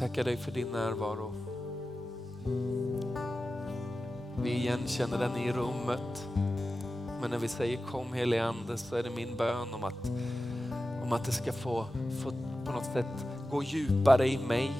tackar dig för din närvaro. Vi igenkänner den i rummet. Men när vi säger kom helige Ande så är det min bön om att, om att det ska få, få på något sätt gå djupare i mig.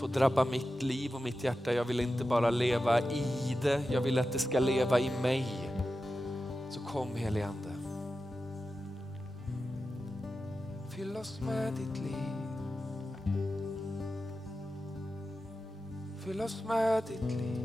Få drabba mitt liv och mitt hjärta. Jag vill inte bara leva i det, jag vill att det ska leva i mig. Så kom helige Ande. Fyll oss med ditt liv. Fyll oss med ditt liv.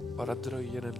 Vi bara dröjer en,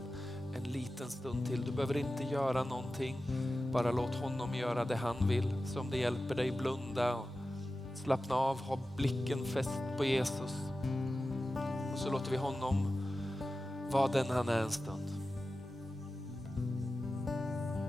en liten stund till. Du behöver inte göra någonting. Bara låt honom göra det han vill. Så om det hjälper dig, blunda och slappna av, ha blicken fäst på Jesus. Och så låter vi honom vara den han är en stund.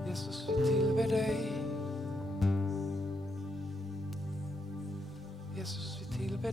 Jesus, vi tillber dig.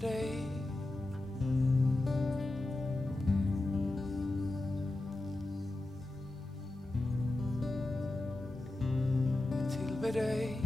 Dig. Tillber dig.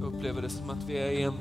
Jag upplever det som att vi är i en,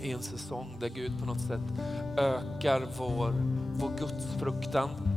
i en säsong där Gud på något sätt ökar vår, vår gudsfruktan.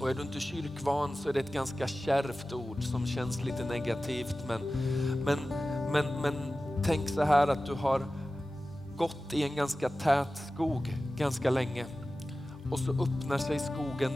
Och är du inte kyrkvan så är det ett ganska kärvt ord som känns lite negativt. Men, men, men, men tänk så här att du har gått i en ganska tät skog ganska länge och så öppnar sig skogen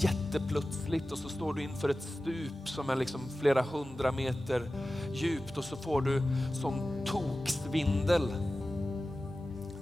jätteplötsligt och så står du inför ett stup som är liksom flera hundra meter djupt och så får du sån toksvindel.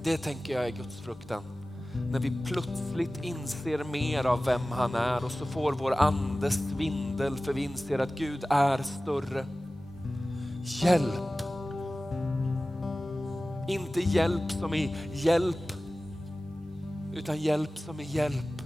Det tänker jag är Guds fruktan. När vi plötsligt inser mer av vem han är och så får vår ande svindel för vi inser att Gud är större. Hjälp! Inte hjälp som i hjälp, utan hjälp som i hjälp.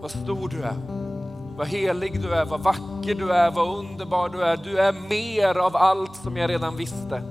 Vad stor du är, vad helig du är, vad vacker du är, vad underbar du är. Du är mer av allt som jag redan visste.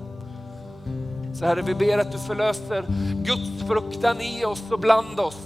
Så Herre, vi ber att du förlöser Guds fruktan i oss och bland oss.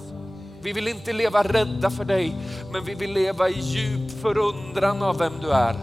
Vi vill inte leva rädda för dig, men vi vill leva i djup förundran av vem du är.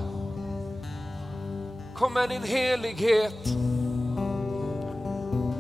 Kom med din helighet.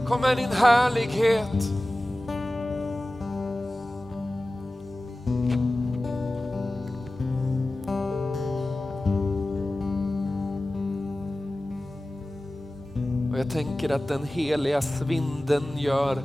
Kom med din härlighet. Att den heliga svinden gör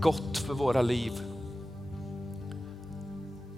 gott för våra liv.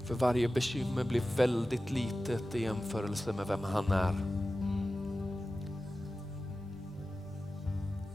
För varje bekymmer blir väldigt litet i jämförelse med vem han är.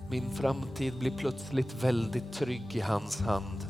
Min framtid blir plötsligt väldigt trygg i hans hand.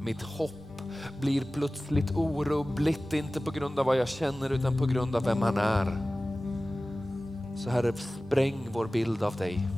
Mitt hopp blir plötsligt orubbligt, inte på grund av vad jag känner utan på grund av vem han är. Så Herre, spräng vår bild av dig.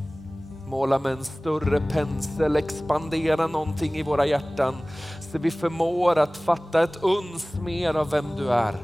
Måla med en större pensel, expandera någonting i våra hjärtan så vi förmår att fatta ett uns mer av vem du är.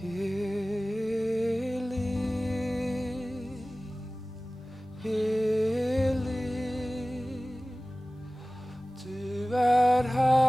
Helig, helig, du är här.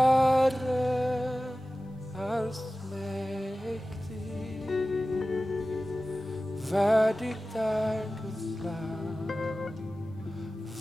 Värdigt är Guds lamm,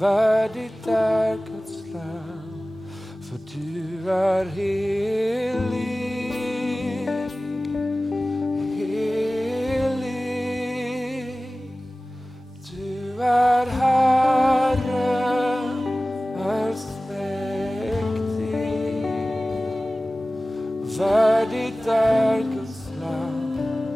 värdigt är Guds lamm, för du är. Helig,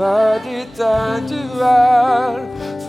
värdigt är du är,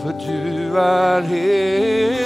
för du är helig.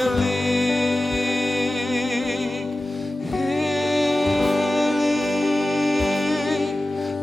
Helig,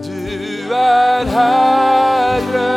du är Herre,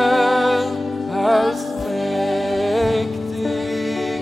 allsmäktig,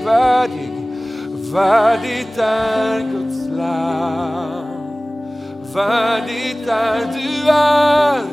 värdig, värdigt är Guds lam. Värdigt är du är,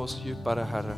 oss djupare Herre.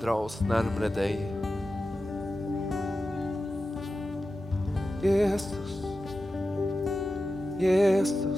Dra oss närmre dig. Jesus, Jesus, Jesus,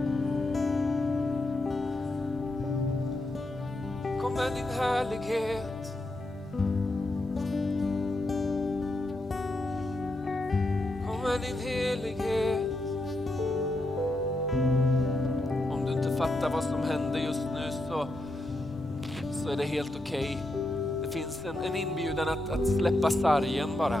släppa sargen bara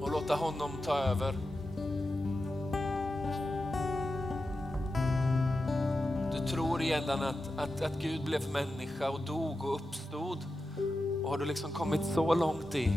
och låta honom ta över. Du tror redan att, att, att Gud blev människa och dog och uppstod. Och har du liksom kommit så långt i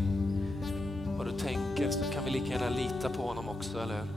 vad du tänker så kan vi lika gärna lita på honom också, eller hur?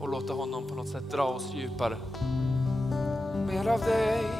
Och låta honom på något sätt dra oss djupare. Mer av dig.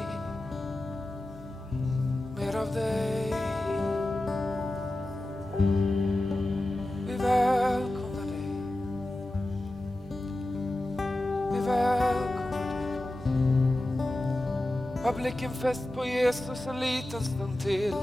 Har blicken fäst på Jesus en liten stund till.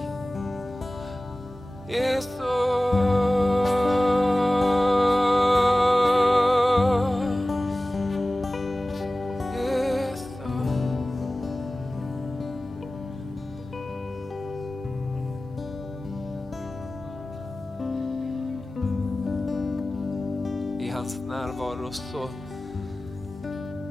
Jesus.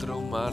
Drömmar,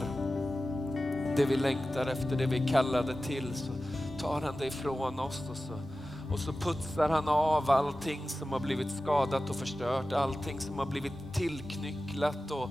det vi längtar efter, det vi kallade till, så tar han det ifrån oss och så, och så putsar han av allting som har blivit skadat och förstört, allting som har blivit tillknycklat och,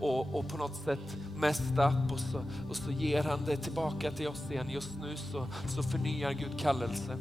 och, och på något sätt messed up och så, och så ger han det tillbaka till oss igen. Just nu så, så förnyar Gud kallelse.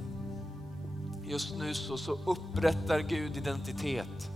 Just nu så, så upprättar Gud identitet.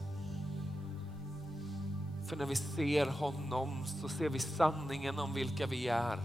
För när vi ser honom så ser vi sanningen om vilka vi är.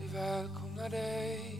Vi välkomnar dig.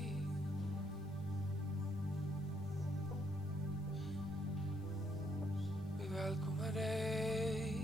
Vi välkomnar dig.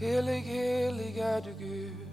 Helig, helig är du Gud.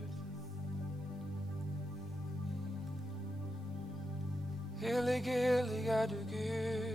Helig, helig är du Gud.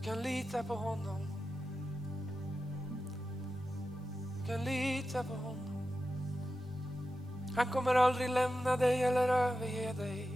Du kan lita på honom. Du kan lita på honom. Han kommer aldrig lämna dig eller överge dig.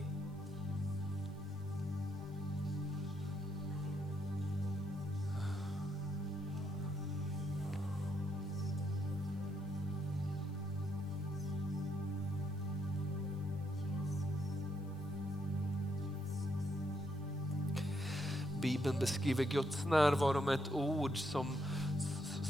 Bibeln beskriver Guds närvaro med ett ord som,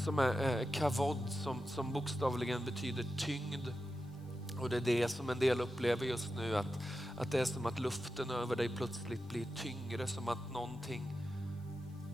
som är eh, kavod, som, som bokstavligen betyder tyngd. Och det är det som en del upplever just nu, att, att det är som att luften över dig plötsligt blir tyngre, som att någonting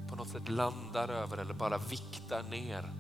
på något sätt landar över eller bara viktar ner.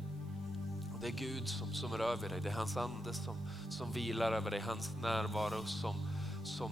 Och det är Gud som, som rör vid dig, det är hans ande som, som vilar över dig, hans närvaro som, som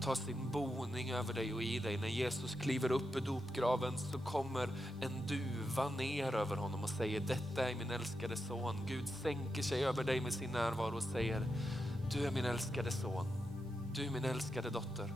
tar sin boning över dig och i dig. När Jesus kliver upp ur dopgraven så kommer en duva ner över honom och säger detta är min älskade son. Gud sänker sig över dig med sin närvaro och säger du är min älskade son. Du är min älskade dotter.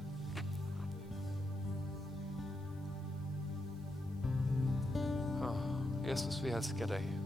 Jesus, vi älskar dig.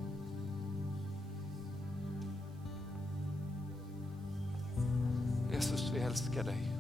Jesus, vi älskar dig.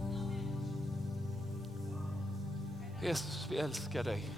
Jesus, vi älskar dig.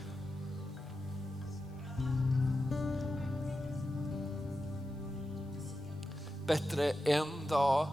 Bättre en dag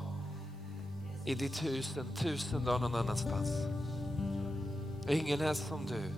i ditt hus än tusen dagar någon annanstans. Ingen är som du.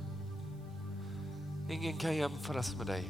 Ingen kan jämföras med dig.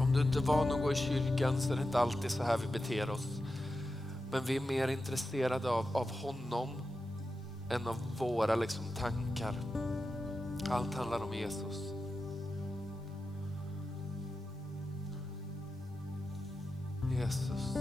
Om du inte är van att gå i kyrkan så är det inte alltid så här vi beter oss. Men vi är mer intresserade av, av honom en av våra liksom, tankar. Allt handlar om Jesus. Jesus.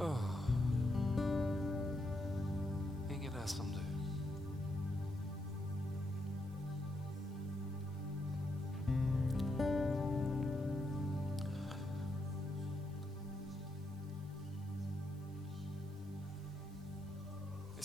Oh. Ingen är som du.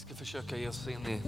Ska försöka ge oss in i,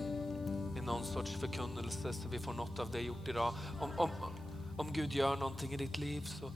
i någon sorts förkunnelse så vi får något av det gjort idag. Om, om, om Gud gör någonting i ditt liv så,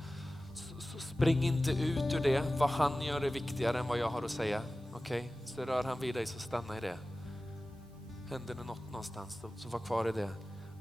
så, så spring inte ut ur det. Vad han gör är viktigare än vad jag har att säga. Okej? Okay? Så rör han vid dig så stanna i det. Händer det något någonstans så, så var kvar i det.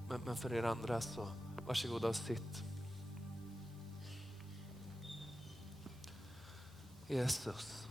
Men, men för er andra så varsågoda och sitt. Jesus.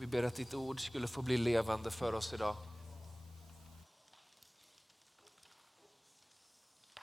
Vi ber att ditt ord skulle få bli levande för oss idag.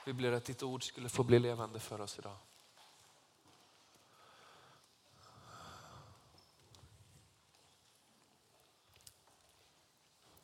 Vi ber att ditt ord skulle få bli levande för oss idag.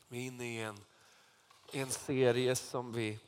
Vi är inne i en, en serie som vi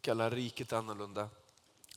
kallar Riket annorlunda.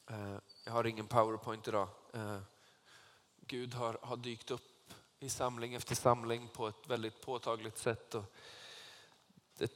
Eh, jag har ingen powerpoint idag. Eh, Gud har, har dykt upp i samling efter samling på ett väldigt påtagligt sätt. Och det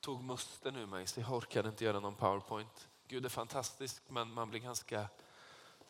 tog musten ur mig så jag orkade inte göra någon powerpoint. Gud är fantastisk men man blir ganska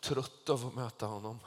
trött av att möta honom.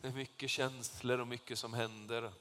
Det är mycket känslor och mycket som händer.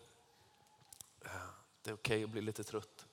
Det är okej okay att bli lite trött.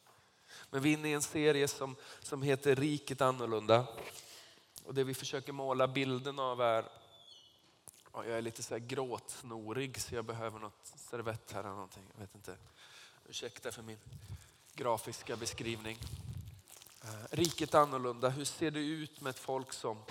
Men vi är inne i en serie som, som heter Riket annorlunda. Och det vi försöker måla bilden av är jag är lite så här gråtsnorig så jag behöver något servett här eller någonting. Jag vet inte. Ursäkta för min grafiska beskrivning. Eh, riket annorlunda. Hur ser det ut med ett folk som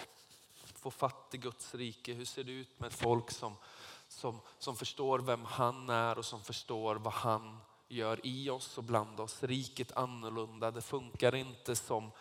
får fatt i Guds rike? Hur ser det ut med ett folk som, som, som förstår vem han är och som förstår vad han gör i oss och bland oss? Riket annorlunda. Det funkar inte som,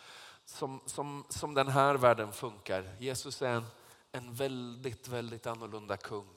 som, som, som den här världen funkar. Jesus är en en väldigt, väldigt annorlunda kung.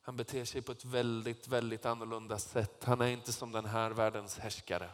Han beter sig på ett väldigt, väldigt annorlunda sätt. Han är inte som den här världens härskare.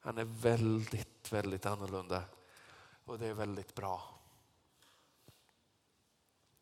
Han är väldigt, väldigt annorlunda och det är väldigt bra.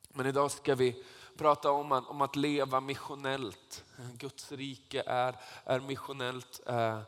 Men idag ska vi prata om att, om att leva missionellt. Guds rike är, är missionellt. Eh,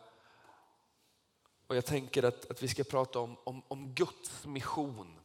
och jag tänker att, att vi ska prata om, om, om Guds mission.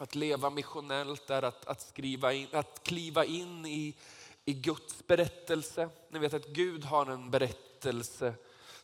Att leva missionellt är att, att, skriva in, att kliva in i, i Guds berättelse. Ni vet att Gud har en berättelse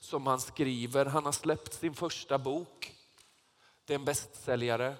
som han skriver. Han har släppt sin första bok. Det är en bästsäljare.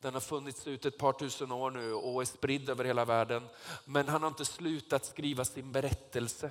Den har funnits ut ett par tusen år nu och är spridd över hela världen. Men han har inte slutat skriva sin berättelse.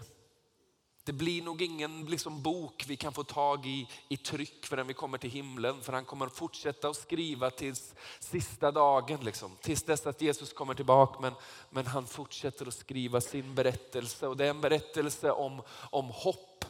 Det blir nog ingen liksom, bok vi kan få tag i i tryck förrän vi kommer till himlen. För han kommer fortsätta att skriva tills sista dagen. Liksom, tills dess att Jesus kommer tillbaka. Men, men han fortsätter att skriva sin berättelse. Och det är en berättelse om, om hopp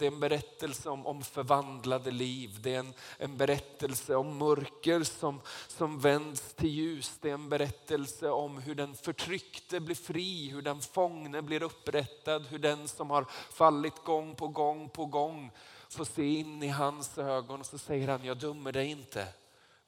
det är en berättelse om, om förvandlade liv. Det är en, en berättelse om mörker som, som vänds till ljus. Det är en berättelse om hur den förtryckte blir fri, hur den fångne blir upprättad, hur den som har fallit gång på gång på gång får se in i hans ögon och så säger han, jag dömer dig inte.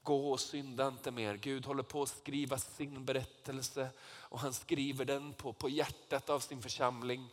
gå och synda inte mer. Gud håller på att skriva sin berättelse och han skriver den på, på hjärtat av sin församling.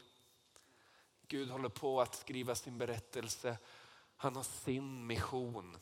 Gud håller på att skriva sin berättelse. Han har sin mission.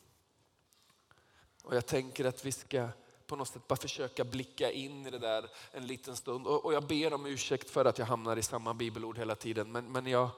Och jag tänker att vi ska på något sätt bara försöka blicka in i det där en liten stund. Och, jag ber om ursäkt för att jag hamnar i samma bibelord hela tiden. Men, men jag,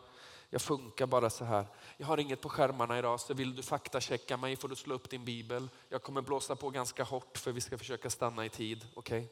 jag funkar bara så här. Jag har inget på skärmarna idag så vill du faktachecka mig får du slå upp din bibel. Jag kommer blåsa på ganska hårt för vi ska försöka stanna i tid. Okay?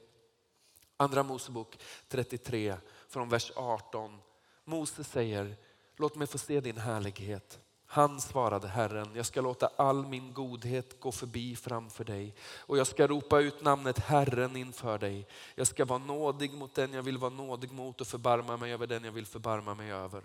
Andra Mosebok 33 från vers 18. Mose säger, låt mig få se din härlighet. Han svarade Herren, jag ska låta all min godhet gå förbi framför dig och jag ska ropa ut namnet Herren inför dig. Jag ska vara nådig mot den jag vill vara nådig mot och förbarma mig över den jag vill förbarma mig över.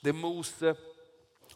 Det Mose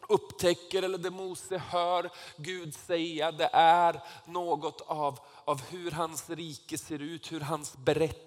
upptäcker eller det Mose hör Gud säga, det är något av, av hur hans rike ser ut, hur hans berättelse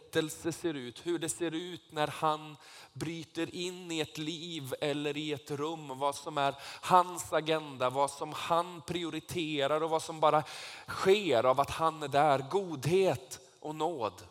ser ut, hur det ser ut när han bryter in i ett liv eller i ett rum, vad som är hans agenda, vad som han prioriterar och vad som bara sker av att han är där. Godhet och nåd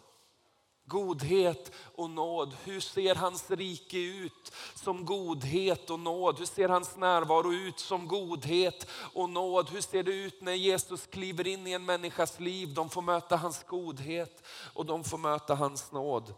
godhet och nåd. Hur ser hans rike ut som godhet och nåd? Hur ser hans närvaro ut som godhet och nåd? Hur ser det ut när Jesus kliver in i en människas liv? De får möta hans godhet och de får möta hans nåd.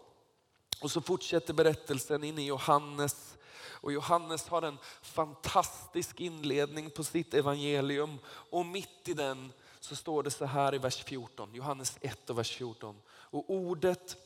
Och så fortsätter berättelsen in i Johannes. Och Johannes har en fantastisk inledning på sitt evangelium. Och mitt i den så står det så här i vers 14, Johannes 1 och vers 14. Och ordet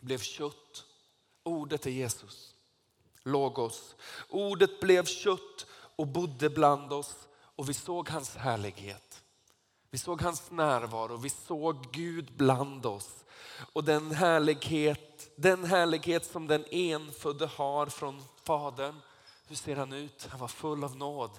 blev kött. Ordet är Jesus. Logos. Ordet blev kött och bodde bland oss och vi såg hans härlighet. Vi såg hans närvaro, vi såg Gud bland oss. Och den härlighet, den härlighet som den enfödde har från Fadern, hur ser han ut? Han var full av nåd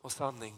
och sanning.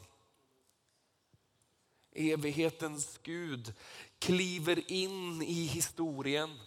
Evighetens Gud kliver in i historien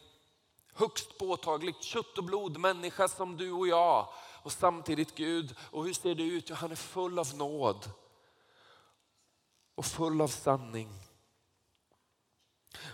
högst påtagligt kött och blod, människa som du och jag. Och samtidigt Gud. Och hur ser det ut? Ja, han är full av nåd. Och full av sanning.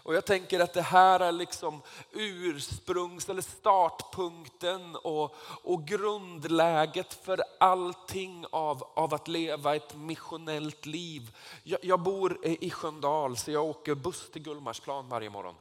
Och jag tänker att det här är liksom ursprungs eller startpunkten och, och grundläget för allting av, av att leva ett missionellt liv. Jag, jag bor i Sköndal så jag åker buss till Gullmarsplan varje morgon.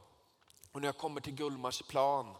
Och när jag kommer till Gullmarsplan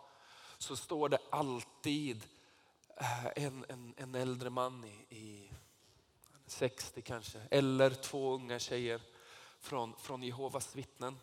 så står det alltid eh, en, en, en äldre man i, i 60 kanske, eller två unga tjejer från, från Jehovas vittnen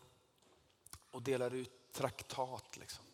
och delar ut traktat. Liksom.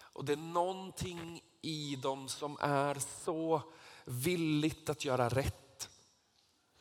Och det är någonting i dem som är så villigt att göra rätt.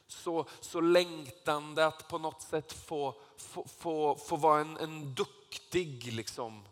Så, så längtande att på något sätt få, få, få, få vara en, en duktig duktig liksom,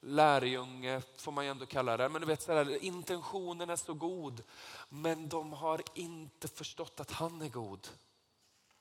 lärjunge, får man ju ändå kalla det. Men du vet, så här, intentionen är så god, men de har inte förstått att han är god.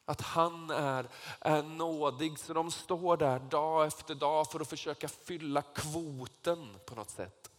Att han är, är nådig, så de står där dag efter dag för att försöka fylla kvoten på något sätt.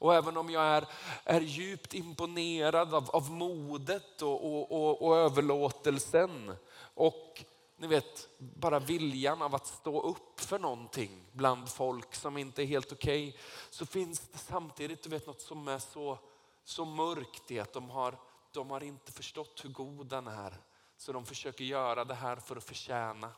Och även om jag är, är djupt imponerad av, av modet och, och, och, och överlåtelsen och ni vet, bara viljan av att stå upp för någonting bland folk som inte är helt okej. Okay, så finns det samtidigt du vet, något som är så, så mörkt i att de har, de har inte förstått hur god den är. Så de försöker göra det här för att förtjäna.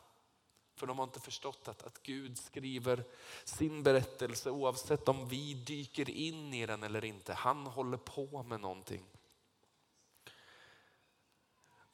För de har inte förstått att, att Gud skriver sin berättelse oavsett om vi dyker in i den eller inte. Han håller på med någonting.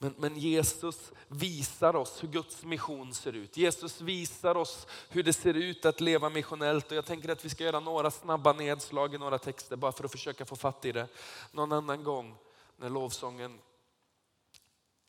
Men, men, Jesus visar oss hur Guds mission ser ut. Jesus visar oss hur det ser ut att leva missionellt. Och jag tänker att vi ska göra några snabba nedslag i några texter bara för att försöka få fatt i det. Någon annan gång när lovsången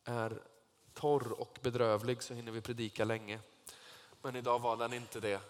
är torr och bedrövlig så hinner vi predika länge. Men idag var den inte det.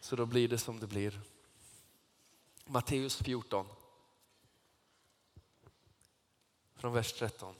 Så då blir det som det blir. Matteus 14. Från vers 13.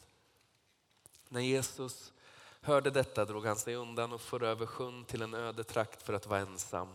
När Jesus hörde detta drog han sig undan och for över sjön till en öde trakt för att vara ensam.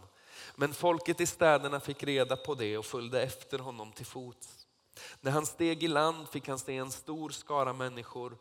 Men folket i städerna fick reda på det och följde efter honom till fots. När han steg i land fick han se en stor skara människor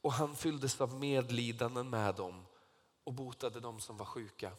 och han fylldes av medlidanden med dem och botade dem som var sjuka.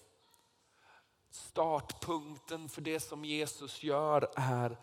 Startpunkten för det som Jesus gör är,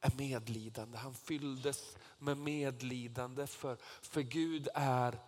är medlidande. Han fylldes med medlidande för, för Gud är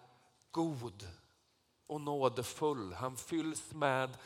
god och nådefull. Han fylls med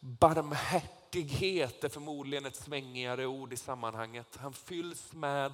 barmhärtighet, det är förmodligen ett svängigare ord i sammanhanget. Han fylls med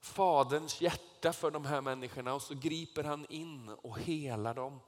Faderns hjärta för de här människorna och så griper han in och helar dem.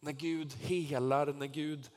När Gud helar, när Gud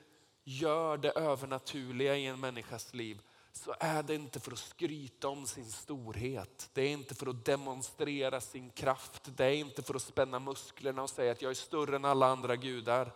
gör det övernaturliga i en människas liv så är det inte för att skryta om sin storhet. Det är inte för att demonstrera sin kraft. Det är inte för att spänna musklerna och säga att jag är större än alla andra gudar.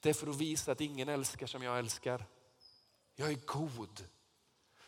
Det är för att visa att ingen älskar som jag älskar. Jag är god.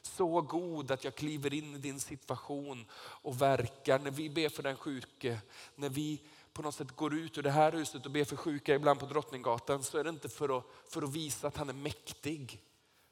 Så god att jag kliver in i din situation och verkar. När vi ber för den sjuke, när vi på något sätt går ut ur det här huset och ber för sjuka ibland på Drottninggatan så är det inte för att, för att visa att han är mäktig.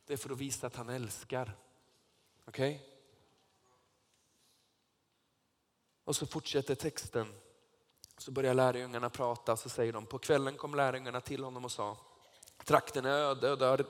Det är för att visa att han älskar. Okej? Okay? Och så fortsätter texten. Så börjar lärjungarna prata och så säger de, på kvällen kom lärjungarna till honom och sa, trakten är öde och det har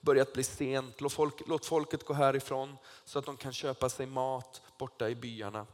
börjat bli sent. Låt, folk, låt folket gå härifrån så att de kan köpa sig mat borta i byarna.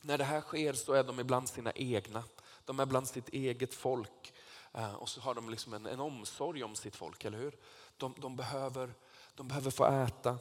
När det här sker så är de ibland sina egna. De är bland sitt eget folk. Eh, och så har de liksom en, en omsorg om sitt folk, eller hur? De, de, behöver, de behöver få äta.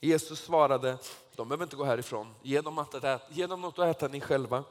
Jesus svarade, de behöver inte gå härifrån. Ge dem, att äta, ge dem något att äta ni själva.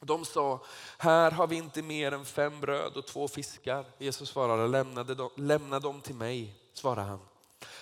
De sa, här har vi inte mer än fem bröd och två fiskar. Jesus svarade, lämna, dem, lämna dem till mig, svarade han.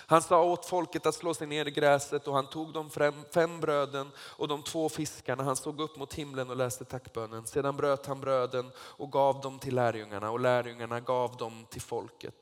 Han sa åt folket att slå sig ner i gräset och han tog de fem bröden och de två fiskarna. Han såg upp mot himlen och läste tackbönen. Sedan bröt han bröden och gav dem till lärjungarna och lärjungarna gav dem till folket.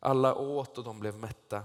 Alla åt och de blev mätta.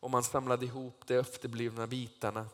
Och man samlade ihop de efterblivna bitarna.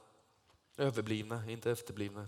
Överblivna, inte efterblivna.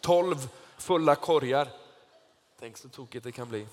Tolv fulla korgar. Tänk så tokigt det kan bli.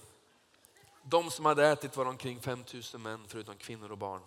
De som hade ätit var omkring 5000 män förutom kvinnor och barn.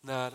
När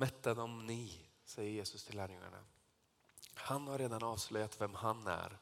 Mätta dem ni, säger Jesus till lärjungarna. Han har redan avslöjat vem han är.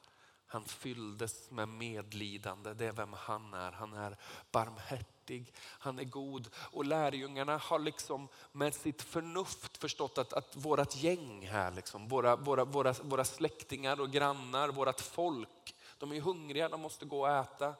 Han fylldes med medlidande, det är vem han är. Han är barmhärtig, han är god. Och lärjungarna har liksom med sitt förnuft förstått att, att vårat gäng här, liksom, våra, våra, våra, våra släktingar och grannar, vårat folk, de är hungriga, de måste gå och äta.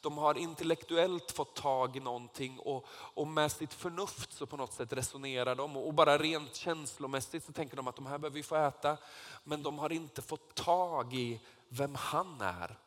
De har intellektuellt fått tag i någonting och, och med sitt förnuft så på något sätt resonerar de och bara rent känslomässigt så tänker de att de här behöver vi få äta. Men de har inte fått tag i vem han är.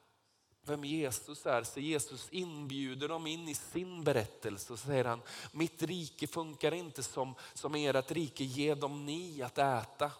Vem Jesus är. Så Jesus inbjuder dem in i sin berättelse och säger han, mitt rike funkar inte som, som ert rike, ge dem ni att äta.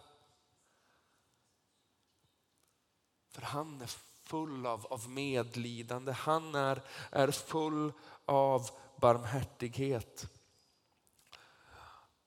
För han är full av, av medlidande. Han är, är full av barmhärtighet.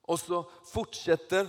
Och så fortsätter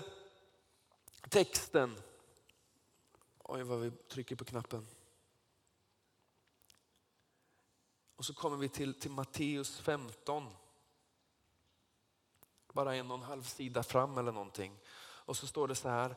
texten. Oj vad vi trycker på knappen. Och så kommer vi till, till Matteus 15. Bara en och en halv sida fram eller någonting. Och så står det så här.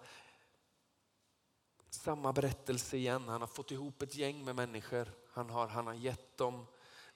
Samma berättelse igen. Han har fått ihop ett gäng med människor. Han har, han har gett dem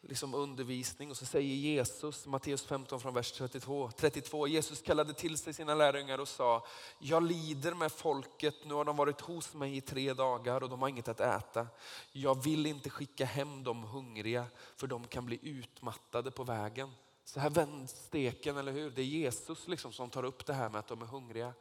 liksom undervisning och så säger Jesus, Matteus 15 från vers 32, 32, Jesus kallade till sig sina lärjungar och sa, jag lider med folket, nu har de varit hos mig i tre dagar och de har inget att äta. Jag vill inte skicka hem dem hungriga för de kan bli utmattade på vägen. Så här vänds steken, eller hur? Det är Jesus liksom som tar upp det här med att de är hungriga.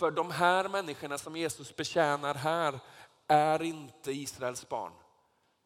För de här människorna som Jesus betjänar här är inte Israels barn.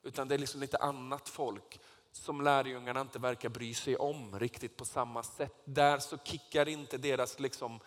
Utan det är liksom lite annat folk som lärjungarna inte verkar bry sig om riktigt på samma sätt. Där så kickar inte deras liksom,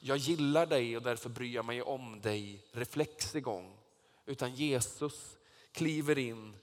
jag gillar dig och därför bryr jag mig om dig reflex igång. Utan Jesus kliver in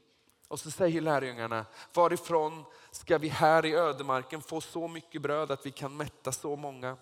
och så säger lärjungarna, varifrån ska vi här i ödemarken få så mycket bröd att vi kan mätta så många?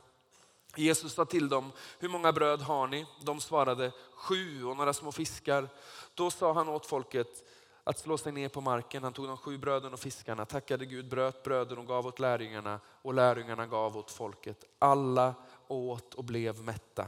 Jesus sa till dem, hur många bröd har ni? De svarade, sju och några små fiskar. Då sa han åt folket, att slå sig ner på marken. Han tog de sju bröden och fiskarna, tackade Gud, bröt bröden och gav åt lärjungarna och lärjungarna gav åt folket. Alla åt och blev mätta.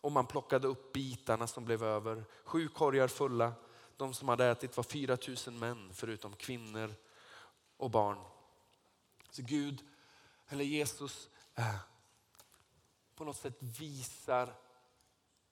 Och man plockade upp bitarna som blev över, sju korgar fulla. De som hade ätit var 4 000 män förutom kvinnor och barn. Så Gud, eller Jesus, äh, på något sätt visar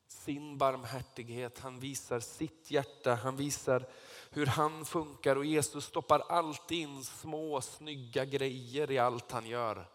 sin barmhärtighet, han visar sitt hjärta, han visar hur han funkar och Jesus stoppar alltid in små snygga grejer i allt han gör.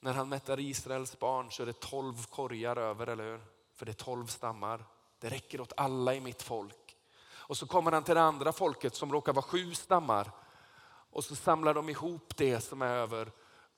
När han mättar Israels barn så är det tolv korgar över, eller hur? För det är tolv stammar. Det räcker åt alla i mitt folk. Och så kommer han till det andra folket som råkar vara sju stammar. Och så samlar de ihop det som är över.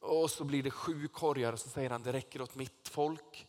Och så blir det sju korgar och så säger han det räcker åt mitt folk.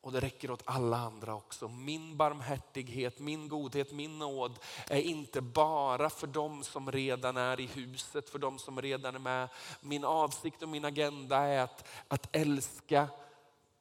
Och det räcker åt alla andra också. Min barmhärtighet, min godhet, min nåd är inte bara för dem som redan är i huset, för dem som redan är med. Min avsikt och min agenda är att, att älska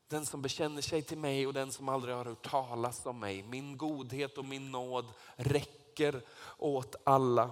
den som bekänner sig till mig och den som aldrig har hört talas om mig. Min godhet och min nåd räcker åt alla.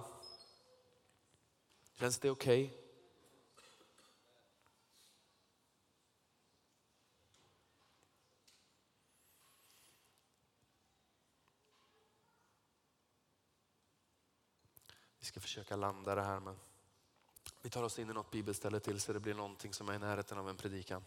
Känns det okej? Okay? Vi ska försöka landa det här men vi tar oss in i något bibelställe till så det blir någonting som är i närheten av en predikan.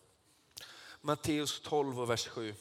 Matteus 12 och vers 7.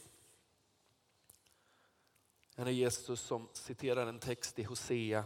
Här är Jesus som citerar en text i Hosea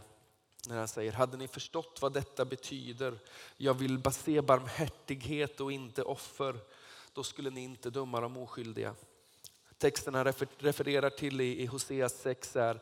när han säger, hade ni förstått vad detta betyder? Jag vill se barmhärtighet och inte offer. Då skulle ni inte döma de oskyldiga. Texten han refererar till i Hosea 6 är,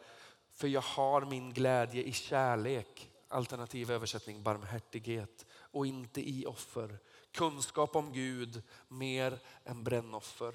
för jag har min glädje i kärlek alternativ översättning barmhärtighet och inte i offer. Kunskap om Gud mer än brännoffer.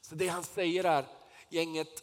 Så det han säger är, gänget,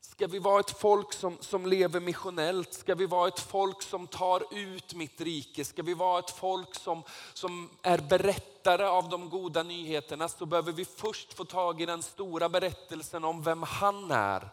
ska vi vara ett folk som, som lever missionellt? Ska vi vara ett folk som tar ut mitt rike? Ska vi vara ett folk som, som är berättare av de goda nyheterna? Så behöver vi först få tag i den stora berättelsen om vem han är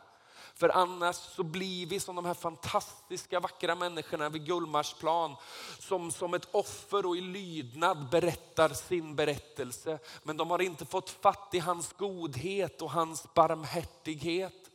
för annars så blir vi som de här fantastiska vackra människorna vid Gullmarsplan som som ett offer och i lydnad berättar sin berättelse. Men de har inte fått fatt i hans godhet och hans barmhärtighet.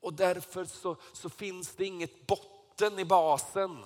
Och därför så, så finns det inget botten i basen.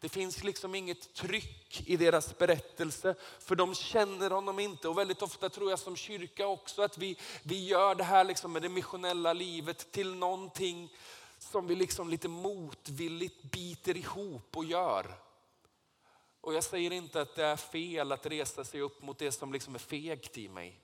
Det finns liksom inget tryck i deras berättelse för de känner honom inte. Och väldigt ofta tror jag som kyrka också att vi, vi gör det här liksom med det missionella livet till någonting som vi liksom lite motvilligt biter ihop och gör. Och jag säger inte att det är fel att resa sig upp mot det som liksom är fegt i mig.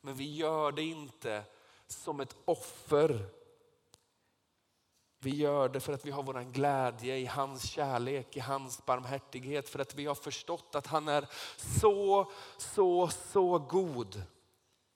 Men vi gör det inte som ett offer vi gör det för att vi har vår glädje i hans kärlek, i hans barmhärtighet. För att vi har förstått att han är så, så, så god.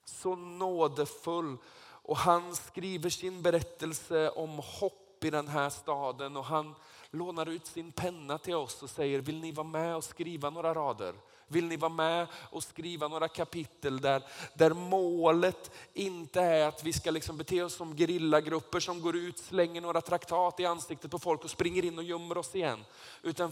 Så nådefull. Och han skriver sin berättelse om hopp i den här staden. Och han lånar ut sin penna till oss och säger, vill ni vara med och skriva några rader? Vill ni vara med och skriva några kapitel där, där målet inte är att vi ska liksom bete oss som gerillagrupper som går ut, slänger några traktat i ansiktet på folk och springer in och gömmer oss igen. Utan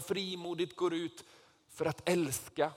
frimodigt går ut för att älska,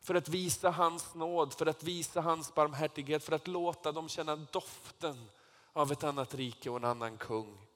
för att visa hans nåd, för att visa hans barmhärtighet, för att låta dem känna doften av ett annat rike och en annan kung.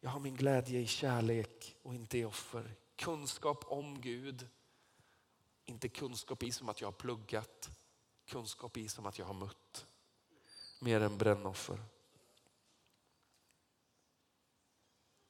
Jag har min glädje i kärlek och inte i offer kunskap om Gud. Inte kunskap i som att jag har pluggat, kunskap i som att jag har mött. Mer än brännoffer.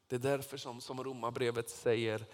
Det är därför som, som Romarbrevet säger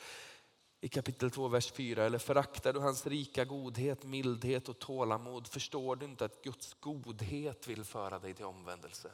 i kapitel 2, vers 4. Eller föraktar du hans rika godhet, mildhet och tålamod förstår du inte att Guds godhet vill föra dig till omvändelse.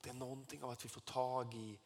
Det är någonting av att vi får tag i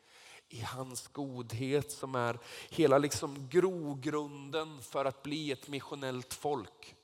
i hans godhet som är hela liksom grogrunden för att bli ett missionellt folk.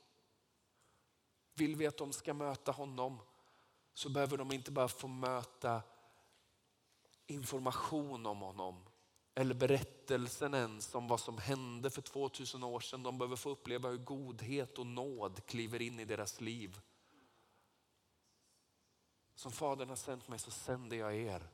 Vill vi att de ska möta honom så behöver de inte bara få möta information om honom eller berättelsen ens om vad som hände för 2000 år sedan. De behöver få uppleva hur godhet och nåd kliver in i deras liv. Som Fadern har sänt mig så sänder jag er.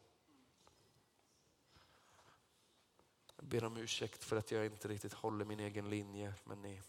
Ber om ursäkt för att jag inte riktigt håller min egen linje, men ni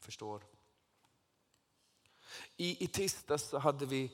förstår. I, i tisdags så hade vi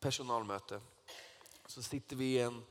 personalmöte. Så sitter vi i en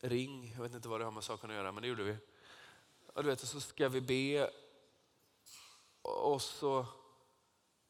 ring, jag vet inte vad det har med saken att göra, men det gjorde vi. Och du vet, så ska vi be och så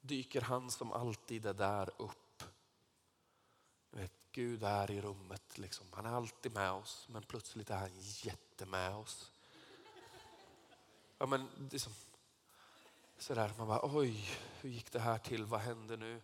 dyker han som alltid är där upp. Gud är i rummet, liksom. han är alltid med oss men plötsligt är han jättemed oss. Ja, men liksom, sådär, man bara oj, hur gick det här till, vad hände nu?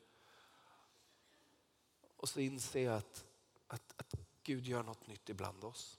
Och så inser jag att, att, att Gud gör något nytt ibland oss.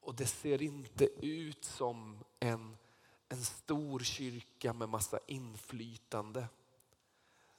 Och det ser inte ut som en, en stor kyrka med massa inflytande.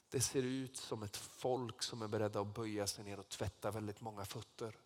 Det ser ut som ett folk som är beredda att böja sig ner och tvätta väldigt många fötter.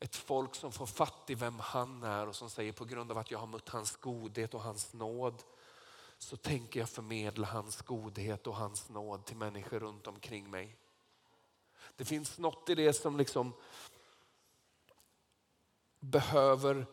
Ett folk som får fatt i vem han är och som säger på grund av att jag har mött hans godhet och hans nåd så tänker jag förmedla hans godhet och hans nåd till människor runt omkring mig. Det finns något i det som liksom behöver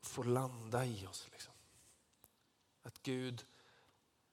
få landa i oss. Liksom. Gud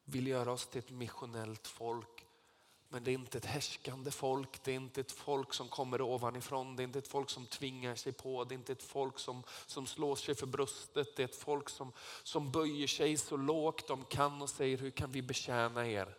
vill göra oss till ett missionellt folk. Men det är inte ett härskande folk, det är inte ett folk som kommer ovanifrån, det är inte ett folk som tvingar sig på, det är inte ett folk som, som slår sig för bröstet, det är ett folk som, som böjer sig så lågt de kan och säger hur kan vi betjäna er?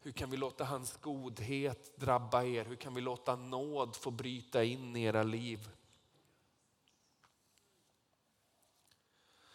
Hur kan vi låta hans godhet drabba er? Hur kan vi låta nåd få bryta in i era liv?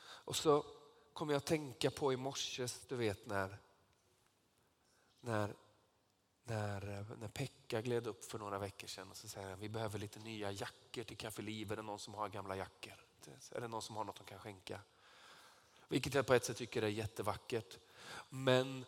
Och så kom jag att tänka på i morse, du vet när, när, när, när Pekka gled upp för några veckor sedan och så säger han, vi behöver lite nya jackor till Café Liv. Är det någon som har gamla jackor? Är det någon som har något de kan skänka? Vilket jag på ett sätt tycker är jättevackert. Men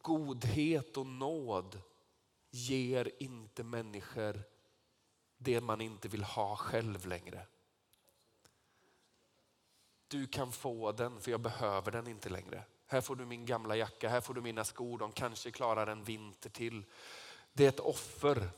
godhet och nåd ger inte människor det man inte vill ha själv längre. Du kan få den för jag behöver den inte längre. Här får du min gamla jacka, här får du mina skor, de kanske klarar en vinter till. Det är ett offer.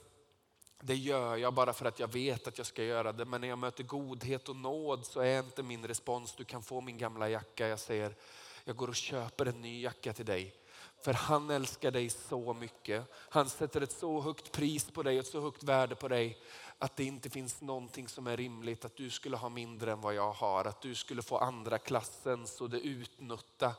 Det gör jag bara för att jag vet att jag ska göra det. Men när jag möter godhet och nåd så är inte min respons, du kan få min gamla jacka. Jag säger, jag går och köper en ny jacka till dig. För han älskar dig så mycket. Han sätter ett så högt pris på dig, ett så högt värde på dig att det inte finns någonting som är rimligt att du skulle ha mindre än vad jag har. Att du skulle få andra klassens och det utnötta.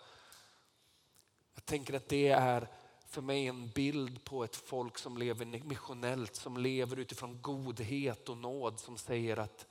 Jag tänker att det är för mig en bild på ett folk som lever missionellt, som lever utifrån godhet och nåd som säger att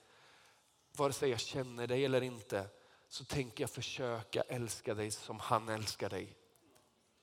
vare sig jag känner dig eller inte så tänker jag försöka älska dig som han älskar dig.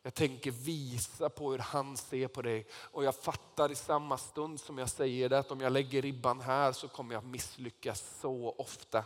Jag tänker visa på hur han ser på dig och jag fattar i samma stund som jag säger det att om jag lägger ribban här så kommer jag misslyckas så ofta.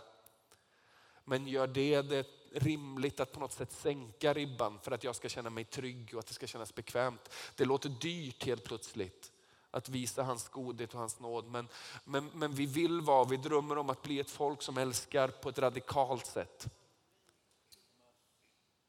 Men gör det det rimligt att på något sätt sänka ribban för att jag ska känna mig trygg och att det ska kännas bekvämt. Det låter dyrt helt plötsligt att visa hans godhet och hans nåd. Men, men, men vi vill vara, vi drömmer om att bli ett folk som älskar på ett radikalt sätt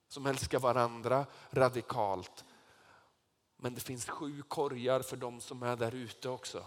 som älskar varandra radikalt. Men det finns sju korgar för de som är där ute också.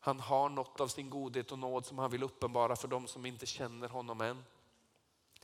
Han har något av sin godhet och nåd som han vill uppenbara för de som inte känner honom än.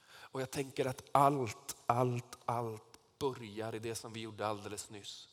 Och jag tänker att allt, allt, allt börjar i det som vi gjorde alldeles nyss.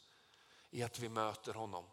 I att vi möter honom.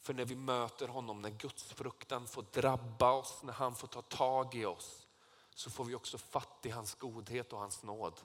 För när vi möter honom, när Guds fruktan får drabba oss, när han får ta tag i oss, så får vi också fatt i hans godhet och hans nåd.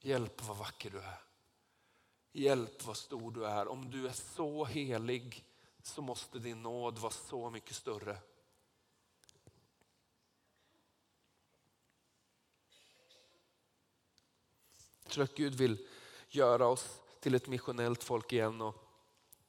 Hjälp vad vacker du är. Hjälp vad stor du är. Om du är så helig så måste din nåd vara så mycket större. Jag tror att Gud vill göra oss till ett missionellt folk igen. Och,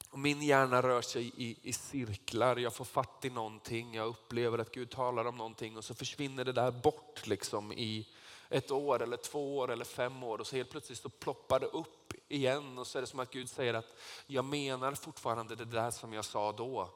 och min hjärna rör sig i, i cirklar. Jag får fatt i någonting. Jag upplever att Gud talar om någonting och så försvinner det där bort liksom i ett år eller två år eller fem år och så helt plötsligt så ploppar det upp igen och så är det som att Gud säger att jag menar fortfarande det där som jag sa då.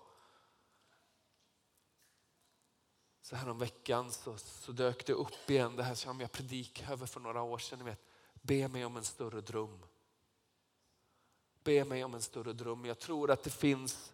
Så här om veckan så, så dök det upp igen det här som jag predikade över för några år sedan. Ni vet, be mig om en större dröm. be mig om en större dröm. Jag tror att det finns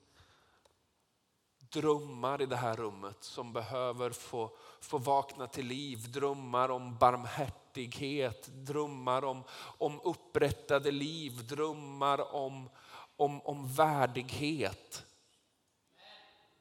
drömmar i det här rummet som behöver få, få vakna till liv. Drömmar om barmhärtighet, drömmar om, om upprättade liv, drömmar om, om, om värdighet.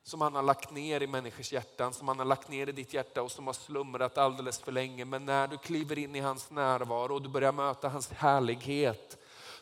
Som han har lagt ner i människors hjärtan, som han har lagt ner i ditt hjärta och som har slumrat alldeles för länge. Men när du kliver in i hans närvaro och du börjar möta hans härlighet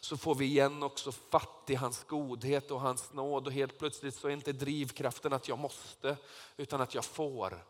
så får vi igen också fatt i hans godhet och hans nåd och helt plötsligt så är inte drivkraften att jag måste utan att jag får.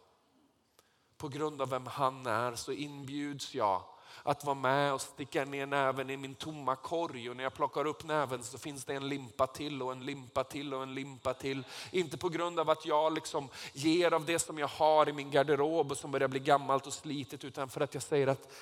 På grund av vem han är så inbjuds jag att vara med och sticka ner näven i min tomma korg och när jag plockar upp näven så finns det en limpa till och en limpa till och en limpa till. Inte på grund av att jag liksom ger av det som jag har i min garderob och som börjar bli gammalt och slitet utan för att jag säger att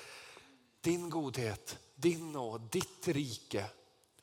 din godhet, din nåd, ditt rike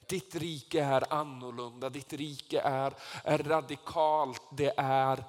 ditt rike är annorlunda, ditt rike är, är radikalt, det är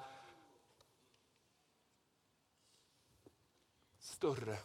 större.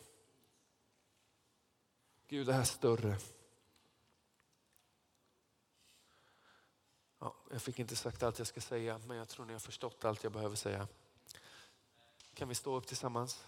Gud är större. Ja, jag fick inte sagt allt jag ska säga, men jag tror ni har förstått allt jag behöver säga. Kan vi stå upp tillsammans?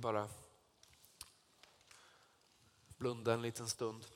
Bara blunda en liten stund.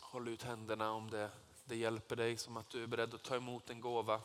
Håll ut händerna om det, det hjälper dig som att du är beredd att ta emot en gåva.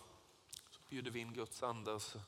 Så bjuder vi in Guds ande och så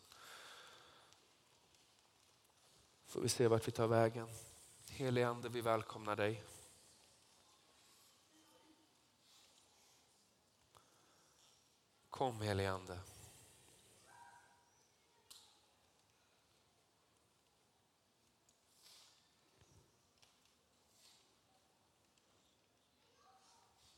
får vi se vart vi tar vägen. Helige ande, vi välkomnar dig. Kom helige ande.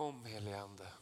Kom helige Ande.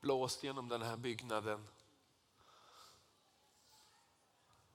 Blås genom den här byggnaden.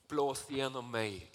Blås genom mig.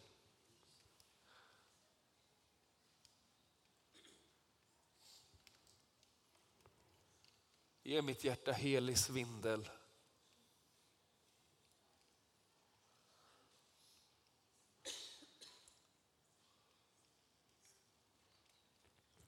Ge mitt hjärta helig svindel.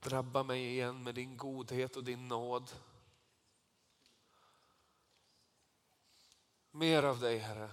Drabba mig igen med din godhet och din nåd. Mer av dig Herre.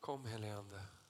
Kom helige Ande.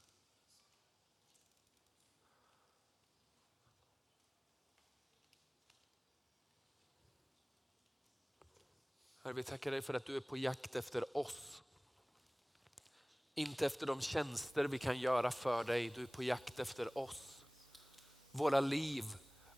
Herre, vi tackar dig för att du är på jakt efter oss. Inte efter de tjänster vi kan göra för dig, du är på jakt efter oss. Våra liv,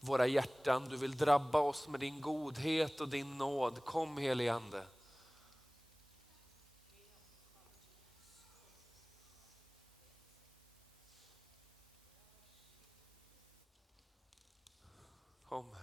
våra hjärtan, du vill drabba oss med din godhet och din nåd. Kom helige Ande. Kom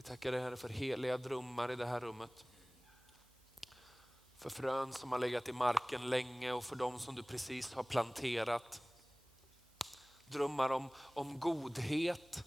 Vi tackar dig Herre för heliga drömmar i det här rummet. För frön som har legat i marken länge och för de som du precis har planterat. Drömmar om, om godhet.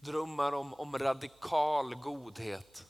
Drömmar om, om radikal godhet.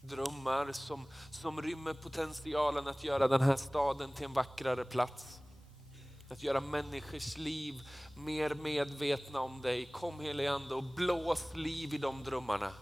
Drömmar som, som rymmer potentialen att göra den här staden till en vackrare plats. Att göra människors liv mer medvetna om dig. Kom helige Ande och blås liv i de drömmarna.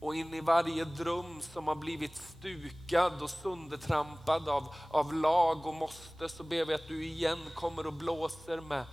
Och in i varje dröm som har blivit stukad och söndertrampad av, av lag och måste så ber vi att du igen kommer och blåser med,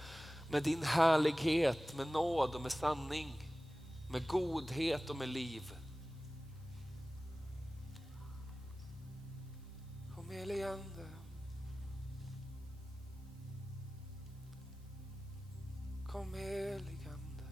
med din härlighet, med nåd och med sanning. med godhet och med liv. Helige Ande. Kom helige Ande.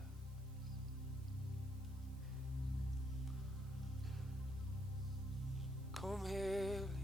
Kom helige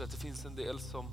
tror att det finns en del som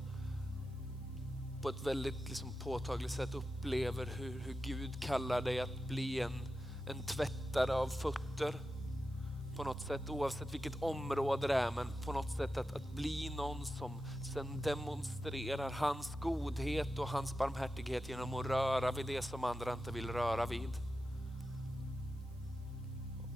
på ett väldigt liksom påtagligt sätt upplever hur, hur Gud kallar dig att bli en, en tvättare av fötter. På något sätt, oavsett vilket område det är, men på något sätt att, att bli någon som sen demonstrerar hans godhet och hans barmhärtighet genom att röra vid det som andra inte vill röra vid.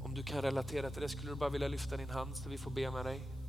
Om du kan relatera till det, skulle du bara vilja lyfta din hand så vi får be med dig?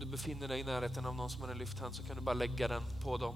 Du befinner dig i närheten av någon som har en lyft hand så kan du bara lägga den på dem.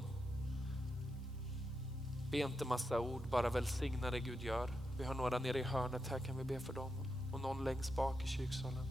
Be inte massa ord, bara välsigna det Gud gör. Vi har några nere i hörnet här, kan vi be för dem? Och någon längst bak i kyrksalen.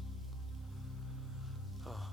Ja.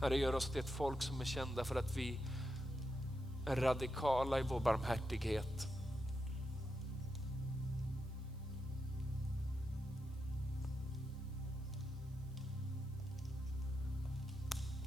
Herre, gör oss till ett folk som är kända för att vi är radikala i vår barmhärtighet.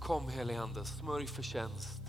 Kom helige Ande, smörj förtjänst.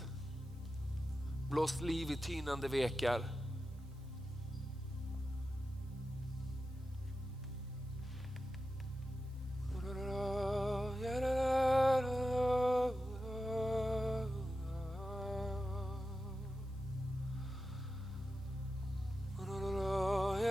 Blås liv i tynande vekar.